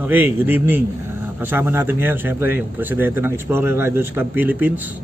Okay, good evening. Ah, kasama natin ngayon, syempre, yung presidente ng Explorer Riders Club Philippines,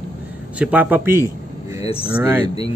si Papa P. Yes, Alright. good evening.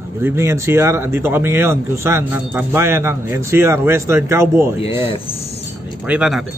Ah, good evening NCR. Andito kami ngayon kung saan ng tambayan ng NCR Western Cowboy. Yes. Okay, pakita natin.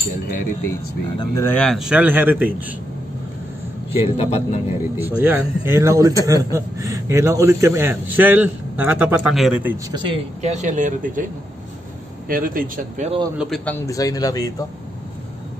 Shell Heritage, baby. Alam nila yan, Shell Heritage. Shell tapat ng Heritage. So yan, ngayon lang ulit ngayon lang ulit kami yan. Shell, nakatapat ang Heritage. Kasi kaya Shell Heritage ayun. Heritage yan. Pero ang lupit ng design nila rito.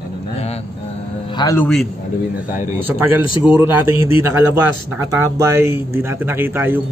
ano na? Yan. Ah, Halloween. Halloween na tayo rito. Sa tagal siguro natin hindi nakalabas, nakatambay, hindi natin nakita yung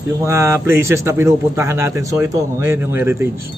yung mga places na pinupuntahan natin. So ito, ngayon yung heritage.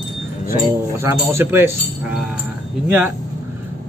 So kasama ko si Pres. Ah, yun nga,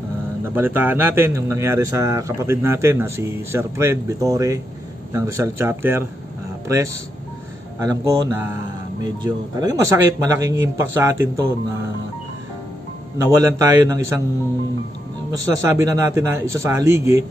ah, nabalitaan natin yung nangyari sa kapatid natin na si Sir Fred Vitore ng Rizal Chapter ah, Press. Alam ko na medyo talagang masakit, malaking impact sa atin to na nawalan tayo ng isang masasabi na natin na isa sa haligi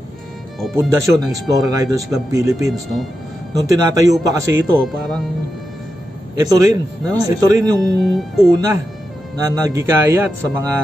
o pundasyon ng Explorer Riders Club Philippines no? Nung tinatayo pa kasi ito parang ito rin no? Ito rin yung una na nagikayat sa mga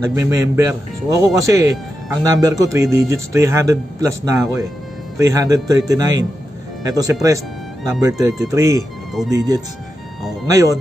nagme-member. So ako kasi ang number ko 3 digits 300 plus na ako eh. 339 ito si Prest number 33 2 digits oh, ngayon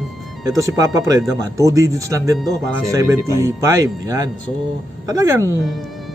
ito si Papa Fred naman 2 digits lang din to parang 75, 75. yan so talagang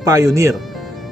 pioneer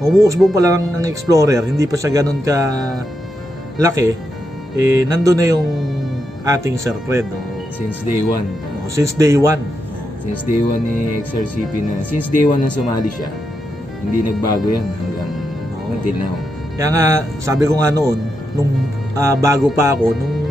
umuusbong pa lang ng Explorer hindi pa siya ganun ka laki eh nandun na yung ating Sir Fred no? Since day one. Oh, since day one Since day one ni XRCP na, since day one na sumali siya, hindi nagbago yan hanggang Oo. until now. Kaya nga, sabi ko nga noon, nung ah, bago pa ako, nung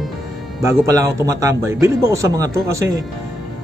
bago pa lang ako tumatambay, bilib ako sa mga to kasi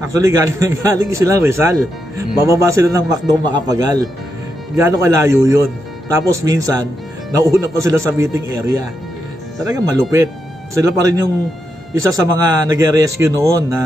actually galing, galing silang Rizal. Mm. Bababa sila ng Macdo Makapagal. Gaano kalayo yun. Tapos minsan, nauna pa sila sa meeting area. Talagang malupit. Sila pa rin yung isa sa mga nag-rescue noon na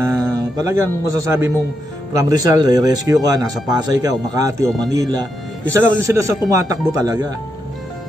talagang masasabi mong from Rizal, rescue ka, nasa Pasay ka, o Makati, o Manila. Isa lang rin sila sa tumatakbo talaga.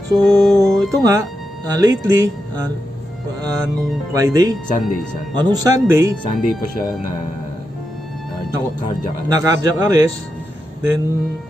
So, ito nga, ah, lately, ah, ah, nung Friday, Sunday, Sunday. anong Sunday, Sunday pa siya na uh, cardiac arrest. na cardiac arrest, then,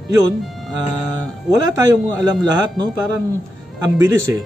yun, ah, wala tayong alam lahat, no? Parang, ang bilis eh.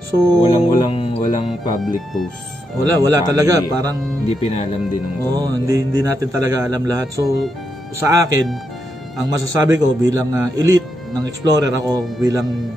So, walang walang walang public post. wala, wala family, talaga. Parang, hindi pinalam din ng Oo, hindi hindi natin talaga alam lahat. So sa akin, ang masasabi ko bilang ah, elite ng Explorer ako bilang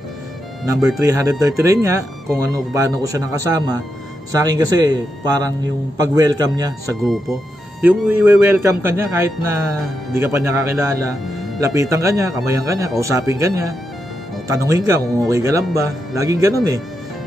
number 339 niya, kung ano paano ko siya nakasama. Sa akin kasi parang yung pag-welcome niya sa grupo. Yung i-welcome ka niya kahit na hindi ka pa niya kakilala, lapitan ka niya, kamayan ka niya, kausapin ka niya, tanungin ka kung okay ka lang ba. Laging ganun eh.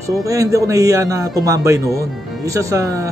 So kaya hindi ako nahihiya na tumambay noon. Isa sa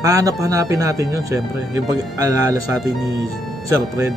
hanap-hanapin natin yun, syempre. Yung pag-alala sa atin ni Sir Fred.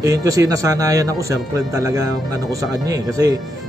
Eh, yun kasi nasanayan ako, Sir Fred talaga ang ano ko sa kanya eh. Kasi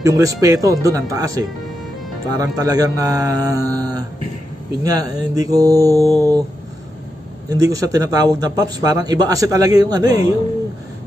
yung respeto, doon ang taas eh. Parang talagang, ah, yun nga, eh, hindi ko, hindi ko siya tinatawag na Pops. Parang iba kasi talaga yung ano eh, yung,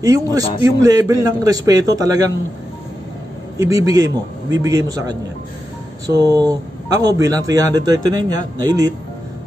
yung, res- yung level ng respeto talagang ibibigay mo. Ibibigay mo sa kanya. So, ako bilang 339 niya, na elite,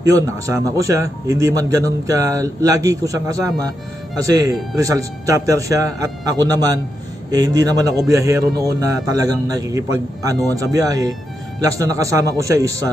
yun, nakasama ko siya. Hindi man ganun ka, lagi ko siyang kasama. Kasi Rizal chapter siya at ako naman, eh, hindi naman ako biyahero noon na talagang nakikipag-anuan sa biyahe. Last na nakasama ko siya is sa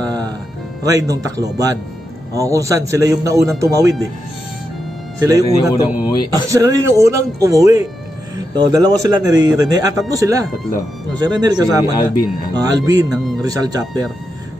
ride ng Tacloban. O, kung saan sila yung naunang tumawid eh. Sila yung unang, unang umuwi. Sila rin yung unang umuwi. So, dalawa sila ni Rene. Ah, tatlo sila. Tatlo. Si Rene Si kasama niya. Alvin. Ah, Alvin ng Rizal chapter.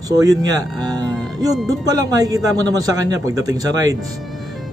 So yun nga, ah, yun doon pa lang makikita mo naman sa kanya pagdating sa rides.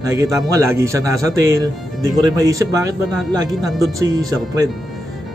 Nakikita mo nga lagi siya nasa tail. Hindi ko rin maisip bakit ba na, lagi nandun si Sir Fred.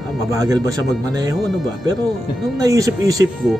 Ah, mabagal ba siya magmaneho ano ba? Pero nung naisip-isip ko,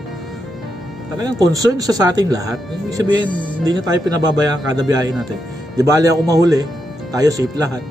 talagang concern siya sa ating lahat. Ibig sabihin, hindi niya tayo pinababayaan kada biyahe natin. Di bali ako mahuli, tayo safe lahat.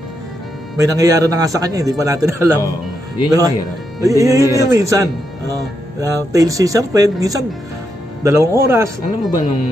May nangyayari na nga sa kanya, hindi pa natin alam. Oo. Yun Diba? yung mahirap. Yun, yun, yun, yun. Uh, uh, tail si Sir Fred, minsan dalawang oras. Mo ba nung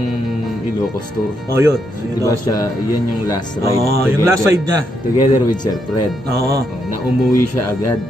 Ilocos tour? Oh, yun. Di ba siya, yan yung last ride. Oo, yung together- last ride niya. Together with Sir Fred. Oo. Oh, na umuwi siya agad.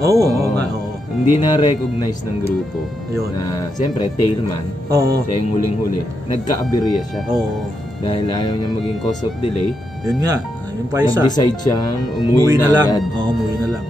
Oo, oo Oo. nga, oo. Hindi na recognize ng grupo Ayun. na siyempre tailman, Oo. siya yung huling-huli. Nagka-aberya siya Oo. dahil ayaw niya maging cause of delay. Yun nga. yung pa isa. Nag-decide siyang umuwi, Umuwi na lang. agad. Oo, umuwi na lang.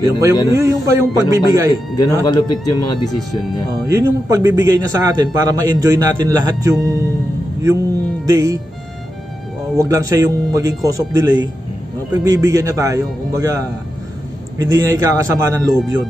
Yun, Yung pa yung, ganun- yun yung pa yung ganun pagbibigay. Ganun Ha? kalupit yung mga desisyon niya. Oh, yun yung pagbibigay niya sa atin para ma-enjoy natin lahat yung yung day. Uh, wag lang siya yung maging cause of delay. Uh, pagbibigyan niya tayo. Kumbaga, hindi niya ikakasama ng loob yun.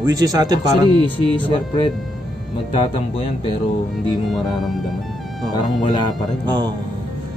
Which is atin parang... Actually, si Diba? Sir Fred, magtatampo yan pero hindi mo mararamdaman. Oo. Parang wala pa rin. Oo.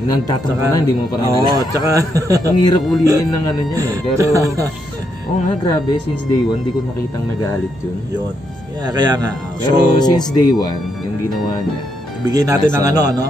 Nagtatampo na, hindi mo pa rin Oo, alam. tsaka... Ang hirap uliin ng ano niya eh. Pero, oo nga, grabe. Since day one, di ko nakitang nagalit yun. yun. Kaya, kaya nga. uh, Pero since day one, yung ginawa niya, Bigay natin ng ano, ano.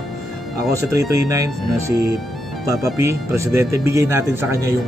Ako sa 339 na si Papa P, presidente, bigay natin sa kanya yung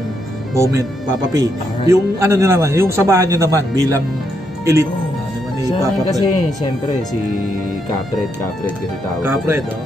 moment, Papa P. Alright. Yung ano nyo naman, yung samahan nyo naman bilang elite. Ano naman ni sa Papa kasi, P. siyempre, si Capred, Capred kasi tawag. ko. Kapred, oh.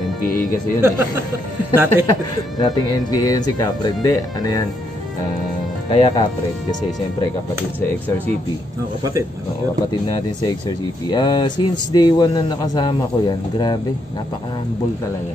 NPA kasi yun eh. Dati. Dating NPA yun si Capred. Hindi, ano yan. ah, kaya Capred kasi siyempre kapatid sa XRCP. No, kapatid. Oo, kapatid natin sa XRCP. Ah, since day one na nakasama ko yan, grabe, napaka-humble talaga.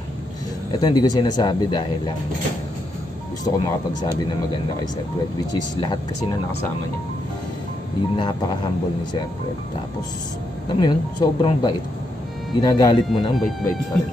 Ito hindi ko sinasabi dahil lang gusto ko makapagsabi na maganda kay Sir Fred, which is lahat kasi na nakasama niya. Napaka-humble ni Sir Fred. Tapos, alam mo yun, sobrang bait. Ginagalit mo na, ang bait-bait pa rin.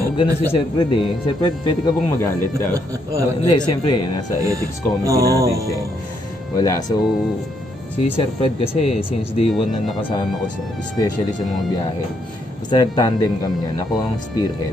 Oo, ganun si Sir Fred eh. Sir Fred, pwede ka bang magalit daw? Ah, hindi, siyempre, nasa ethics committee Oo. natin siya. Wala. So, si Sir Fred kasi, since day one na nakasama ko sa, especially sa mga biyahe, basta nag-tandem kami yan. Ako ang spearhead,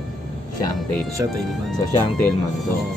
siya ang tail. Siya tayo man. So, siya ang tailman ko. Oo.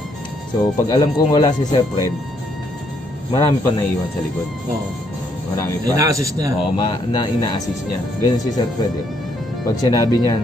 So, pag alam kong wala si Sir Fred, marami pa naiwan sa likod. Oo. Marami pa. Ina-assist niya. Oo, ma- na ina-assist niya. Ganun si Sir Fred eh. Pag sinabi niyan,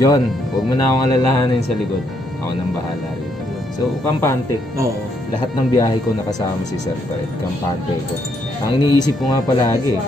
John, huwag mo na akong alalahanin sa likod. Ako nang bahala rito. So, kampante. Oo. Lahat ng biyahe ko nakasama si Sir Fred. Kampante ko. Ang iniisip ko nga palagi,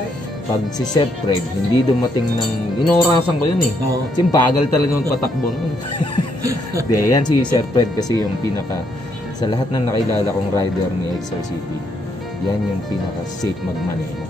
pag si Sir Fred, hindi dumating ng... Inorasan ko yun eh. Oo. Kasi bagal talaga magpatakbo nun. Hindi, yan si Sir Fred kasi yung pinaka... Sa lahat ng nakilala kong rider ni XRCP, yan yung pinaka safe magmaneho.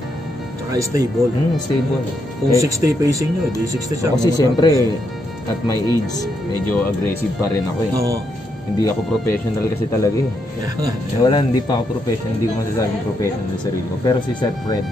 Tsaka stable. Hmm, stable. Kung Eh, 60 pacing nyo, di 60 siya. kasi siyempre, at my age, medyo aggressive pa rin ako eh. Oo. Hindi ako professional kasi talaga eh. Eh, Wala, hindi pa ako professional. Hindi ko masasabing professional sa sarili ko. Pero si Sir Fred,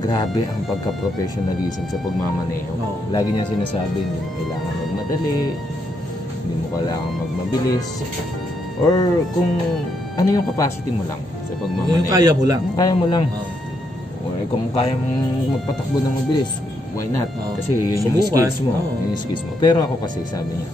grabe ang pagka-professionalism sa pagmamaneho. Oo. Lagi niya sinasabi, hindi mo kailangan magmadali, hindi mo kailangan magmabilis, or kung ano yung capacity mo lang sa pagmamaneho. Yung kaya mo lang. Kaya mo lang. Oo. Or kung kaya mong magpatakbo ng mabilis, why not? Oo. Kasi yun yung Subukan. skills mo. Oo. Yun yung skills mo. Pero ako kasi, sabi niya,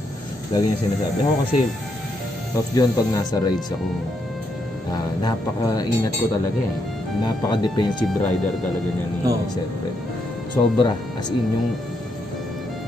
lagi niya sinasabi, ako kasi, Pop John, pag nasa rides ako, ah, napaka-ingat ko talaga eh. Napaka-defensive rider talaga niya ni. Sir Fred. Sobra. As in, yung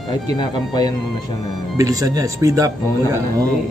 kahit kinakampayan mo na siya na Bilisan niya, speed up. Oo, kumbaga. na- hindi.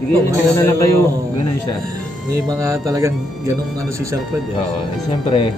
sige, oh, na lang kayo. Ganun siya. May mga talagang ganong ano si Sir Fred. eh. Oo. Eh, Siyempre,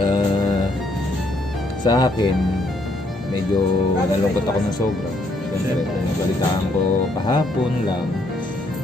ah, sa akin, medyo nalungkot ako ng sobra. Siyempre, nabalitaan ko kahapon lang,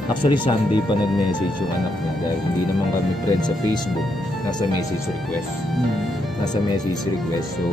actually Sunday pa nag-message yung anak niya dahil hindi naman kami friends sa Facebook. Nasa message request. Hmm. Nasa message request. So,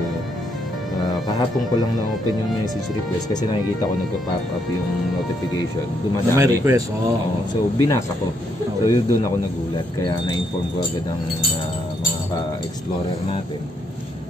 ah, kahapon ko lang na-open yung message request kasi nakikita ko nagpa-pop up yung notification. Na Dumadami. may request. Oo. Oo. So, binasa ko. So, yun doon ako nagulat. Kaya na-inform ko agad ang mga ka-explorer natin.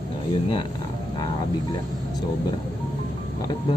Na yun nga, ah, nakakabigla. Sobra. Bakit ba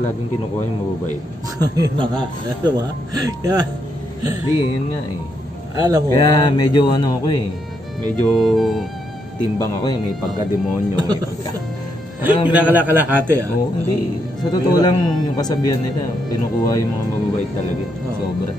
laging kinukuha yung mababait? Yun na nga. Ano ba? Kaya, Hindi, yun nga eh. alam mo. Kaya medyo ano ako eh. Medyo timbang ako eh. May pagka-demonyo. May pagka... Kinakalahati ah. Oo, hindi. Sa totoo lang, yung kasabihan nila, kinukuha yung mga mababait talaga. Oo. Sobra.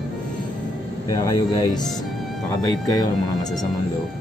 Kaya kayo guys, pakabait kayo, mga masasamang loob.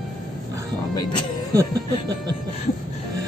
Kayo.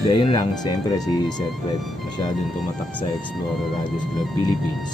Dahil yun lang, siyempre si Sir Fred, masyadong tumatak sa Explorer Radios Club Philippines.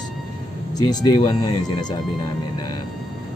Since day one ngayon, sinasabi namin na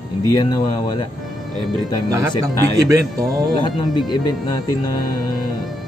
hindi yan nawawala. Every time Lahat nag-set ng tayo, big event. Oo. lahat ng big event natin na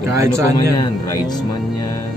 Kahit ano saan man yan. yan, rides Oo. man yan.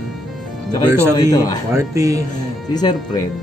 Tsaka ito, ito, ah. party. Si Sir Fred,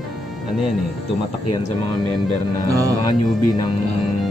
ano yan eh, tumatak yan sa mga member na Oo. mga newbie ng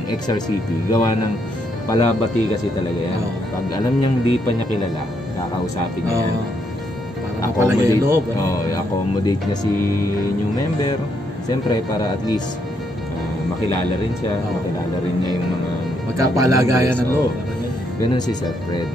XRCP. Gawa ng palabati kasi talaga yan. Oo. Pag alam niyang di pa niya kilala, kakausapin niya yan. Para mapalaya yung loob. ano? oh, accommodate niya si new member. Siyempre, para at least ah, makilala rin siya, Oo. makilala rin niya yung mga Magkapalagayan ng Oo. loob. Ganun si Sir Fred.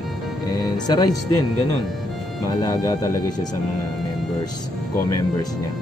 And sa rides din, ganun. Maalaga talaga siya sa mga members, co-members niya.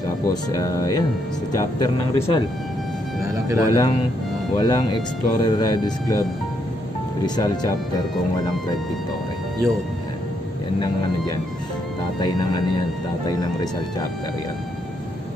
Tapos, ah, yan, sa chapter ng Rizal. Kilalang kilala. Walang, walang Explorer Riders Club Rizal chapter kung walang Fred Victoria. Yun. Yan ang ano dyan. Tatay ng ano yan, tatay ng Rizal chapter yan.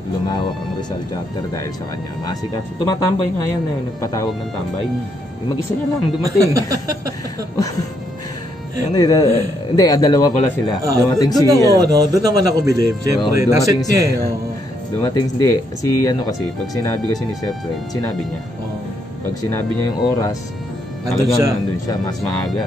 Lumawak ang Rizal chapter dahil sa kanya. Masika. Tumatambay nga yan, eh, nagpatawag ng tambay. Mag-isa niya lang, dumating. ano, yun, ah, hindi, ah, dalawa pala sila. Ah, dumating doon si... ako, ah, ano, doon naman ako believe. Siyempre, Oo, nasit niya eh. Oo. Dumating, hindi. Si ano kasi, pag sinabi kasi ni Sir Fred, sinabi niya. Oo. Pag sinabi niya yung oras, Andun talagang siya. nandun siya, mas maaga.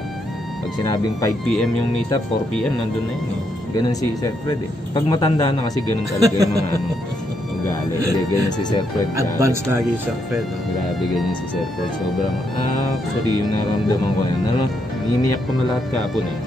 Pag sinabing 5pm yung meetup, 4pm nandun na yun eh. Ganun si Sir Fred eh. Pag matanda na kasi ganun talaga yung mga ano, ugali. Hindi, ganun si Sir Fred. grabe. Advance lagi siya, Fred. oh. Grabe ganyan si Sir Fred. Sobrang, ah, actually yung naramdaman ko yun. Ano, iniiyak ko na lahat kahapon eh.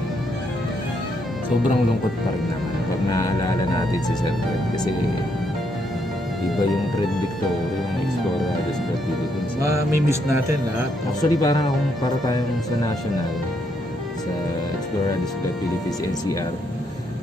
Sobrang lungkot pa rin naman pag naaalala natin si Sir Fred. Kasi iba yung Fred Victoria, yung Explorer Radios Club Philippines. Ma, may miss natin lahat. Actually, parang akong para tayong sa national, sa Exploradus Club Philippines NCR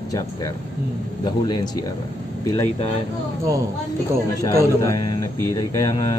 chapter, Hmm. the whole NCR. Pilay tayo. Oo, totoo. Ikaw Masyado tayo nagpilay. Kaya nga,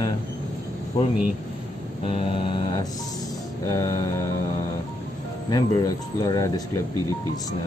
for me, uh, as uh, member of Exploradus Club Philippines na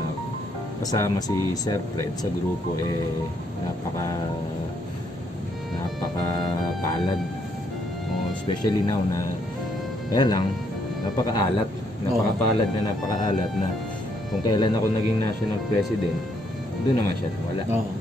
kasama si Sir Fred sa grupo, eh, napaka napaka palad Oh, especially now na kaya lang napakaalat napakapalad na napakaalat na kung kailan ako naging national president doon naman siya wala Oo.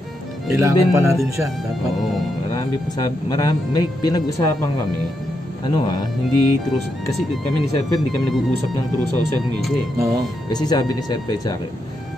Kailangan Even- pa natin siya. Dapat. Oo, marami pa sa marami may pinag-usapan kami. Ano ha, hindi through kasi kami ni Sir Fred, hindi kami nag-uusap ng through social media eh. Oo. Kasi sabi ni Sir Fred sa akin,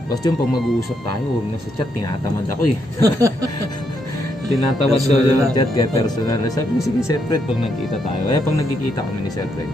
Basta yung pag mag-uusap tayo, huwag na sa chat, tinatamad ako eh. tinatamad daw yung chat kaya personal. Sabi ko, sige Sir Fred, pag nagkita tayo. Kaya pag nagkikita kami ni Sir Fred,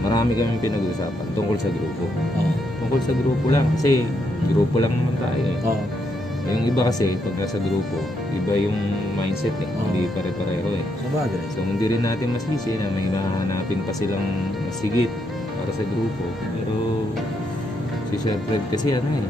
marami kami pinag-uusapan tungkol sa grupo. Oo. Tungkol sa grupo lang, kasi grupo lang naman tayo eh. Oo. Yung iba kasi, pag nasa grupo, iba yung mindset eh. Oo. Hindi pare-pareho eh. Sabagay. So hindi rin natin masisi na may mahanapin pa silang masigit para sa grupo. Pero si Sir Fred kasi ano eh,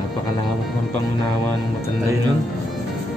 napakalawak ng pangunawa ng matandang Ayun. yun.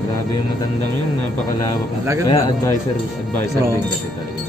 Grabe yung matandang yun, napakalawak. Talagang Kaya advisor, advisor Oo. din kasi talaga.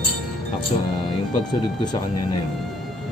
Actually, ah, yung pagsunod ko sa kanya na yun,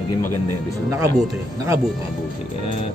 naging maganda yung result. Nakabuti. Nakabuti. Nakabuti. Kaya,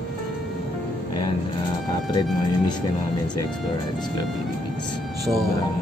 ayan, uh, kapred, mamimiss ka namin sa Explore Riders Club Philippines. So, Sobrang,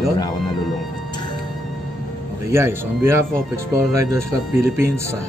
Yun? sobra ako nalulungkot. Okay guys, on behalf of Explore Riders Club Philippines, sa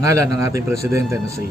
ngalan ng ating presidente na si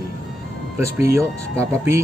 Prespio, si Papa P,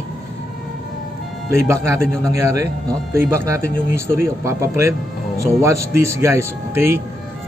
playback natin yung nangyari, no? Playback natin yung history of Papa Fred. Oo. So watch this guys, okay?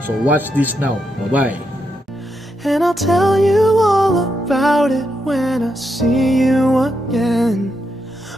So watch this now. Bye-bye. And I'll tell you all about it when I see you again.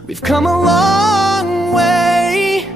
We've come a long way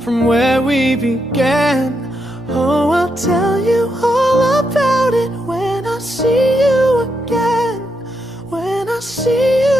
from where we began. Oh, I'll tell you all about it when I see you again. When I see you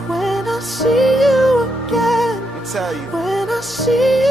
see you again. Let me tell you. When I see you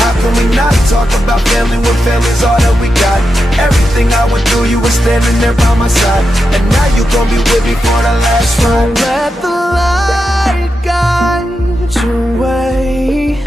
How can we not talk about family when family's all that we got? Everything I went through, you were standing there by my side, and now you gon' be with me for the last ride. Let the light guide your way.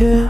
Yeah.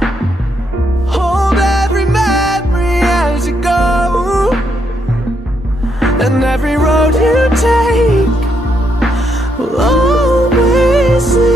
Hold every memory as you go, and every road you take will always lead